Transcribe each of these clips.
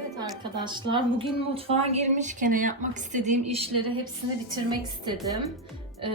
Evet arkadaşlar bugün mutfağa girmişken yapmak istediğim işleri hepsini bitirmek istedim. Ee,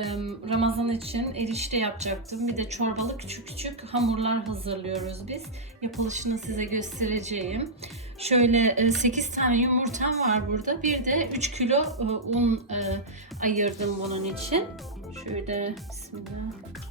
Ramazan için erişte yapacaktım. Bir de çorbalı küçük küçük hamurlar hazırlıyoruz biz. Yapılışını size göstereceğim. Şöyle 8 tane yumurtam var burada. Bir de 3 kilo e, un e, ayırdım bunun için. Şöyle bismillah.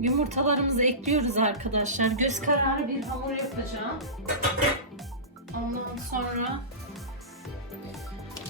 Yumurtalarımızı ekliyoruz arkadaşlar. Göz kararı bir hamur yapacağım. Ondan sonra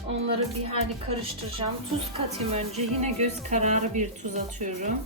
onları bir hali karıştıracağım. Tuz katayım önce. Yine göz kararı bir tuz atıyorum.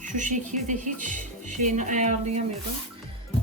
Şu şekilde hiç şeyini ayarlayamıyorum.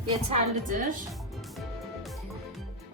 Yeterlidir.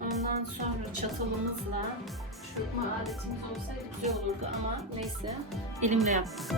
Ondan sonra çatalımızla çırpma aletimiz olsaydı güzel olurdu ama neyse elimle yaptım.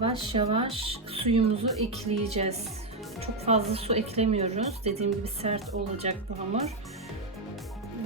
Yavaş yavaş suyumuzu ekleyeceğiz. Çok fazla su eklemiyoruz. Dediğim gibi sert olacak bu hamur.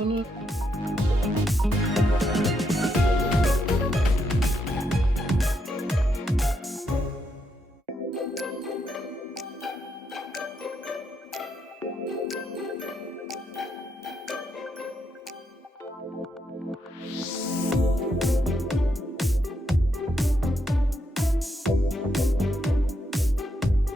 Bunu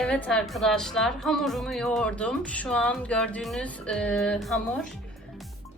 Evet arkadaşlar hamurumu yoğurdum. Şu an gördüğünüz e, hamur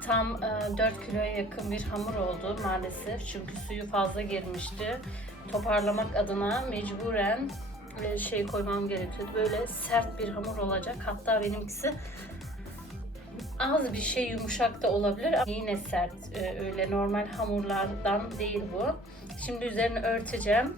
tam e, 4 kiloya yakın bir hamur oldu maalesef. Çünkü suyu fazla girmişti. Toparlamak adına mecburen e, şey koymam gerekiyordu. Böyle sert bir hamur olacak. Hatta benimkisi az bir şey yumuşak da olabilir ama yine sert. E, öyle normal hamurlardan değil bu. Şimdi üzerini örteceğim.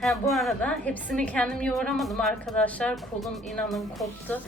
Ha, bu arada hepsini kendim yoğuramadım arkadaşlar. Kolum inanın koptu.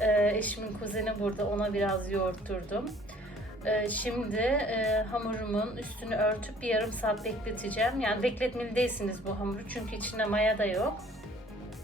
Ee, eşimin kuzeni burada ona biraz yoğurtturdum. Ee, şimdi e, hamurumun üstünü örtüp bir yarım saat bekleteceğim. Yani bekletmeli değilsiniz bu hamuru çünkü içinde maya da yok.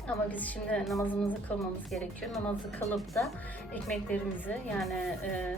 Ama biz şimdi namazımızı kılmamız gerekiyor. Namazı kılıp da ekmeklerimizi yani e,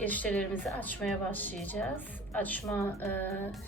eriştelerimizi açmaya başlayacağız. Açma e,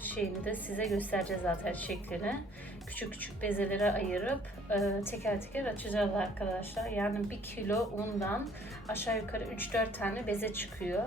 şeyini de size göstereceğiz zaten şeklini. Küçük küçük bezelere ayırıp e, teker teker açacağız arkadaşlar. Yani 1 kilo undan aşağı yukarı 3-4 tane beze çıkıyor.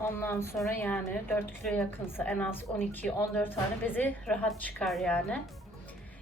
Ondan sonra yani 4 kilo yakınsa en az 12-14 tane bezi rahat çıkar yani.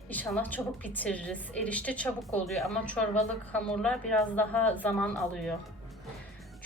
İnşallah çabuk bitiririz. Erişte çabuk oluyor ama çorbalık hamurlar biraz daha zaman alıyor.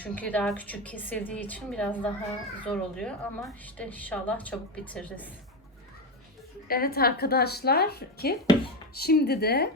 Çünkü daha küçük kesildiği için biraz daha zor oluyor ama işte inşallah çabuk bitiririz. Evet arkadaşlar ki şimdi de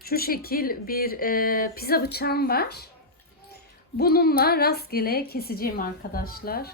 şu şekil bir e, pizza bıçağım var. Bununla rastgele keseceğim arkadaşlar.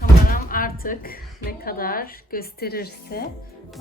Kameram artık ne kadar gösterirse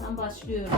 ben başlıyorum.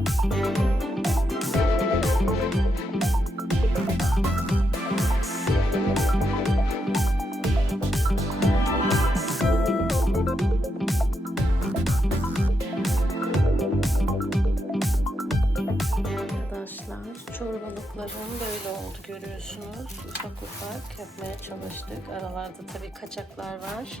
Ufak yapmaya çalıştık. Aralarda tabii kaçaklar var.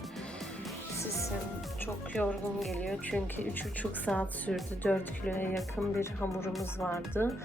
Sesim çok yorgun geliyor çünkü 3,5 saat sürdü. 4 kiloya yakın bir hamurumuz vardı.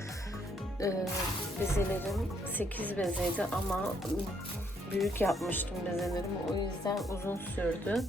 Ee, bezelerim 8 bezeydi ama büyük yapmıştım bezelerimi. O yüzden uzun sürdü.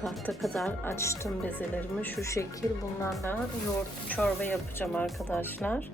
Tahta kadar açtım bezelerimi. Şu şekil bunlarla yoğurt çorba yapacağım arkadaşlar.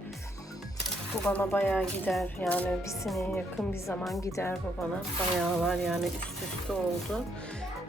Bu bana bayağı gider. Yani bir seneye yakın bir zaman gider bu bana. Bayağı var yani üst üste oldu.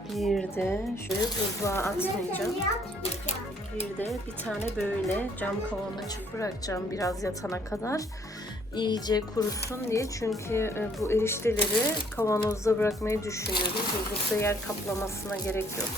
Bir de şöyle buzluğa atmayacağım. Bir de bir tane böyle cam kavanoz açıp bırakacağım biraz yatana kadar. iyice kurusun diye. Çünkü e, bu erişteleri kavanozda bırakmayı düşünüyorum. Buzlukta yer kaplamasına gerek yok.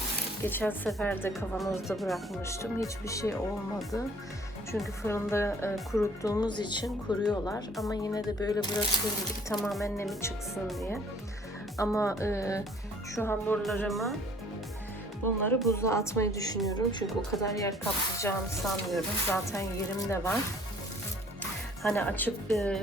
Geçen sefer de kavanozda bırakmıştım. Hiçbir şey olmadı. Çünkü fırında e, kuruttuğumuz için kuruyorlar. Ama yine de böyle bırakıyorum ki tamamen nemi çıksın diye. Ama e, şu hamurlarımı bunları buzluğa atmayı düşünüyorum. Çünkü o kadar yer kaplayacağımı sanmıyorum. Zaten yerim de var. Hani açıp e,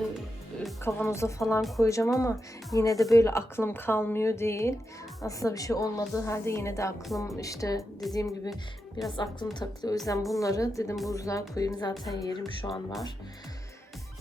kavanoza falan koyacağım ama yine de böyle aklım kalmıyor değil. Aslında bir şey olmadığı halde yine de aklım işte dediğim gibi biraz aklım takılıyor. O yüzden bunları dedim buzluğa koyayım. Zaten yerim şu an var.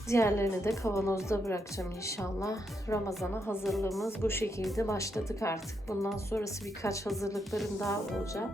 Diğerlerini de kavanozda bırakacağım inşallah. Ramazana hazırlığımız bu şekilde başladık artık. Bundan sonrası birkaç hazırlıklarım daha olacak.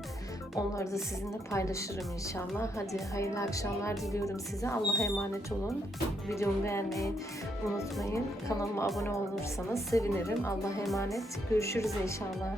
Onları da sizinle paylaşırım inşallah. Hadi hayırlı akşamlar diliyorum size. Allah'a emanet olun. Videomu beğenmeyi unutmayın. Kanalıma abone olursanız sevinirim. Allah'a emanet. Görüşürüz inşallah.